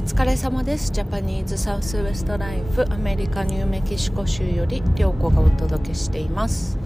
お疲れ様です。ジャパニーズサウスウエストライフアメリカニューメキシコ州より涼子がお届けしています。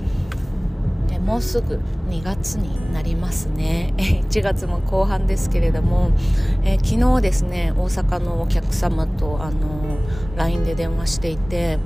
えもうすぐ2月になりますね。1月も後半ですけれども。え昨日ですね大阪のお客様とあの LINE で電話していて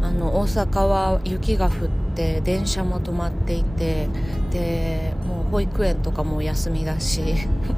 あの大阪は雪が降って電車も止まっていてでもう保育園とかも休みだし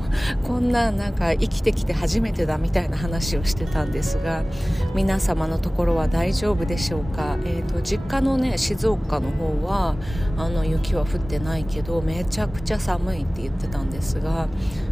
こんななんか生きてきて初めてだみたいな話をしてたんですが皆様のところは大丈夫でしょうか、えーと、実家のね静岡の方はあの雪は降ってないけどめちゃくちゃ寒いって言ってたんですが、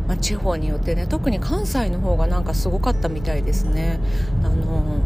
まあ、地方によってね特に関西の方がなんかすごかったみたいですね。あの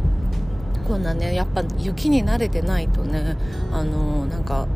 こんなねやっぱ雪に慣れてないとねあのなんか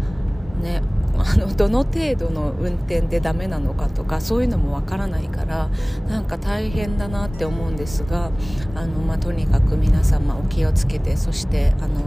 ねあの どの程度の運転でダメなのかとかそういうのもわからないからなんか大変だなって思うんですがあの、まあ、とにかく皆様お気をつけてそしてあの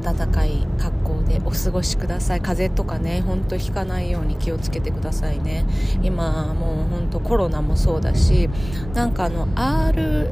暖かい格好でお過ごしください。風邪とかねほんとひかないように気をつけてくださいね。今もうほんとコロナもそうだしなんかあの R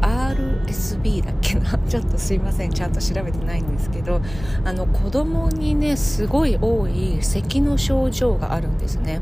RSB だっけな？ちょっとすいません。ちゃんと調べてないんですけどあの子供にねすごい多い咳の症状があるんですね。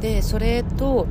でそれと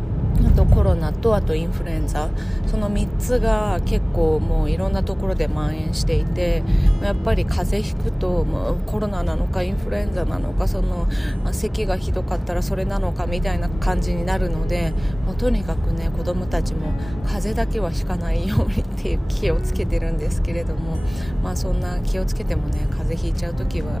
あとコロナとあとインフルエンザその3つが結構もういろんなところで蔓延していてやっぱり風邪ひくともうコロナなのかインフルエンザなのかその、あ、咳がひどかったらそれなのかみたいな感じになるのでもうとにかくね子供たちも風邪だけはひかないようにっていう気をつけてるんですけれどもまあそんな気をつけてもね風邪ひいちゃう時は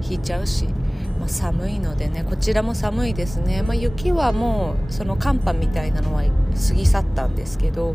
ひいちゃうしまあ、寒いのでねこちらも寒いですね、まあ、雪はもうその寒波みたいなのは過ぎ去ったんですけど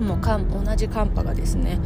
もう同じ寒波がですね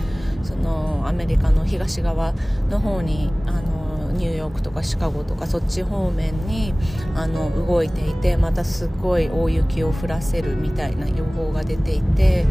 そのアメリカの東側の方にあのニューヨークとかシカゴとかそっち方面にあの動いていてまたすごい大雪を降らせるみたいな予報が出ていて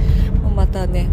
またね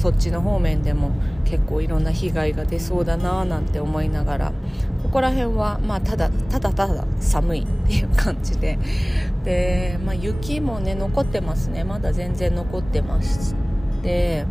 そっちの方面でも結構いろんな被害が出そうだななんて思いながらここら辺は、まあ、ただただただ寒いっていう感じで。で、まあ、雪もね残ってますね。まだ全然残ってまして。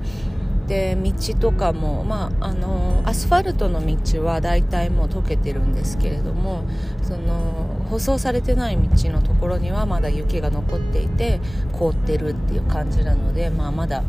で道とかも、まあ、あのアスファルトの道は大体もう溶けてるんですけれどもその舗装されてない道のところにはまだ雪が残っていて凍ってるっていう感じなので、まあ、まだ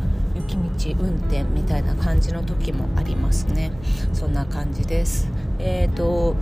雪道運転みたいな感じの時もありますね。そんな感じです。えーと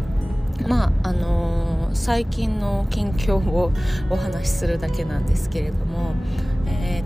まああのー、最近の近況をお話しするだけなんですけれども、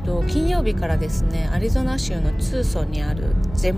と、金曜日からですねアリゾナ州のツーソンにあるツ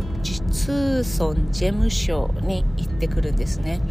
ーソンジェム省に行ってくるんですね。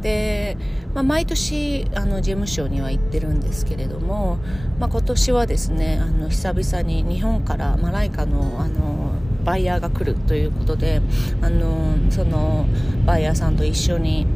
で、まあ、毎年あの事務所には行ってるんですけれども、まあ、今年はですねあの久々に日本からマライカのあのバイヤーが来るということであのそのバイヤーさんと一緒に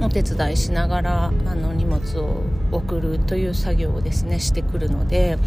お手伝いしながらあの荷物を送るという作業をですねしてくるので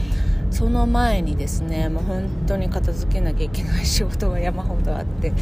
その前にですねもう本当に片付けなきゃいけない仕事が山ほどあって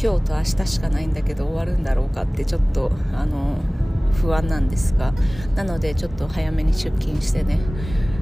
今日と明日しかないんだけど終わるんだろうかってちょっとあの不安なんですがなのでちょっと早めに出勤してね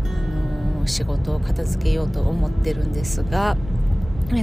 あの仕事を片付けようと思ってるんですが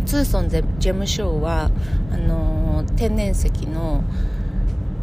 ツーソンジェムショーはあの天然石の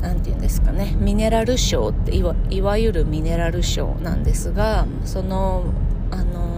何て言うんですかねミネラルショーっていわゆるミネラルショーなんですがそのあの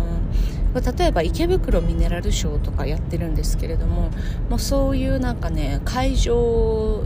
例えば池袋ミネラルショーとかやってるんですけれどももうそういうなんかね会場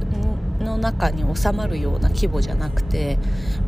の中に収まるような規模じゃなくて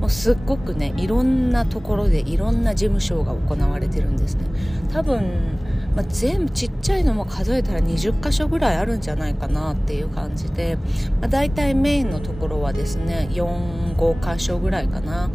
もうすっごくねいろんなところでいろんな事務所が行われてるんですね。多分まあ、全部ちっちゃいのも数えたら20箇所ぐらいあるんじゃないかなっていう感じで、まあ、大体メインのところはですね45箇所ぐらいかな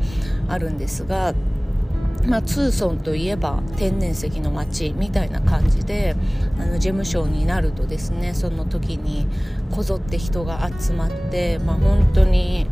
あるんですがまあ、ツーソンといえば天然石の街みたいな感じであの事務所になるとですねその時にこぞって人が集まって、まあ、本当に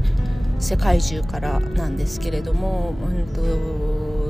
世界中からなんですけれども、うんと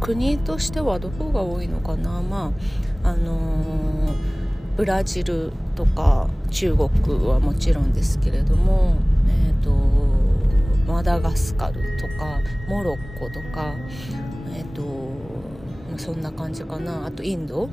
国としてはどこが多いのかな、まああのー、ブラジルとか中国はもちろんですけれども、えーと、マダガスカルとかモロッコとか、えーと、そんな感じかな。あとインド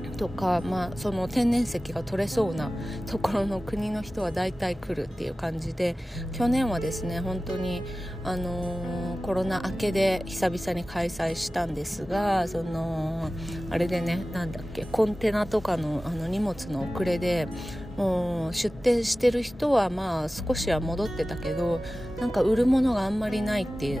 とか、まあ、その天然石が取れそうな ところの国の人は大体来るっていう感じで去年はですね本当に、あのー、コロナ明けで久々に開催したんですがそのあれでねなんだっけコンテナとかのあの荷物の遅れでもう出店してる人はまあ少しは戻ってたけどなんか売るものがあんまりないっていう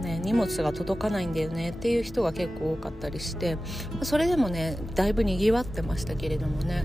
ね荷物が届かないんだよねっていう人が結構多かったりしてそれでもねだいぶにぎわってましたけれどもね。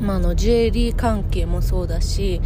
まあ、のジュエリー関係もそうだし、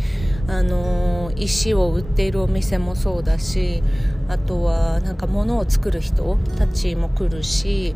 あの石を売っているお店もそうだしあとはなんか物を作る人たちも来るし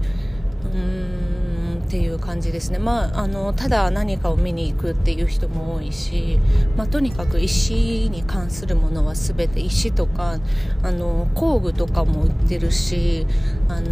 うんっていう感じですね、まあ、あのただ何かを見に行くっていう人も多いし、まあ、とにかく石に関するものは全て石とかあの工具とかも売ってるしあの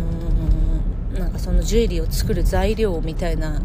なんかそのジュエリーを作る材料みたいな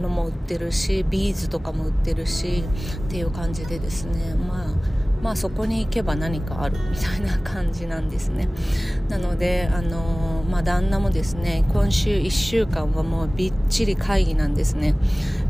のも売ってるしビーズとかも売ってるしっていう感じでですね。まあまあそこに行けば何かあるみたいな感じなんですね。なのであのまあ旦那もですね今週1週間はもうびっちり会議なんですね。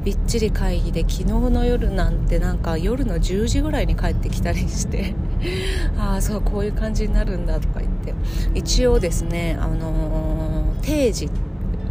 びっちり会議で昨日の夜なんてなんか夜の10時ぐらいに帰ってきたりして ああそうこういう感じになるんだとか言って。一応ですねあの定時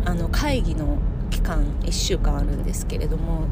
あの会議の期間1週間あるんですけれども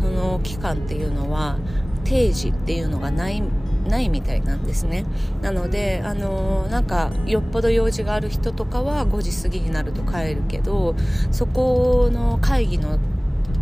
その期間っていうのは定時っていうのがないないみたいなんですね。なのであのなんかよっぽど用事がある人とかは5時過ぎになると帰るけどそこの会議の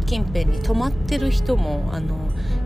近辺に泊まってる人もあの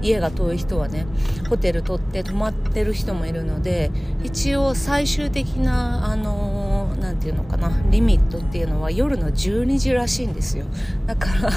家が遠い人はねホテル取って泊まってる人もいるので一応最終的なあの何て言うのかなリミットっていうのは夜の12時らしいんですよ。だから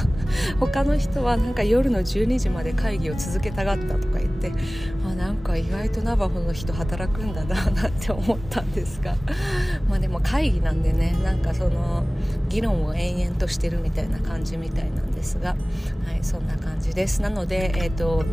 他の人はなんか夜の12時まで会議を続けたがったとかてあなんか意外とナバホの人働くんだななんて思ったんですが。まあでも会議なんでねなんかその議論を延々としてるみたいな感じみたいなんですが。はいそんな感じです。なのでえっ、ー、と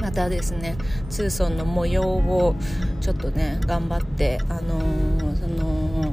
またですねツーソンの模様をちょっとね頑張ってあのー、その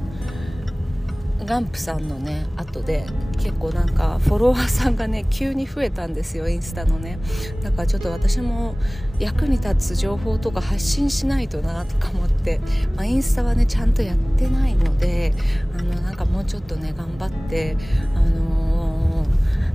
ガンプさんのね後で結構なんかフォロワーさんがね急に増えたんですよインスタのね。だからちょっと私も役に立つ情報とか発信しないとなとか思って、まあ、インスタはねちゃんとやってないのであのなんかもうちょっとね頑張ってあのー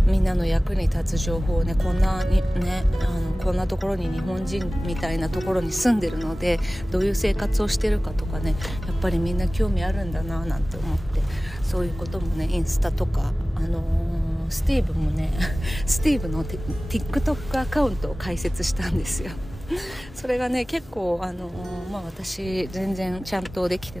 みんなの役に立つ情報をねこんなにねあのこんなところに日本人みたいなところに住んでるのでどういう生活をしてるかとかねやっぱりみんな興味あるんだななんて思って。そういうこともねインスタとかあのー、スティーブもね スティーブの TikTok アカウントを開設したんですよ それがね結構あのまあ、私全然ちゃんとできて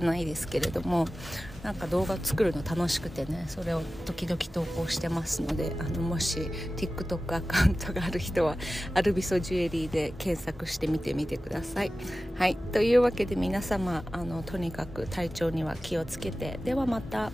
ないですけれどもなんか動画作るの楽しくてねそれを時々投稿してますのであのもし TikTok アカウントがある人はアルビソジュエリーで検索してみてみてください。はいというわけで皆様あのとにかく体調には気をつけてではまた。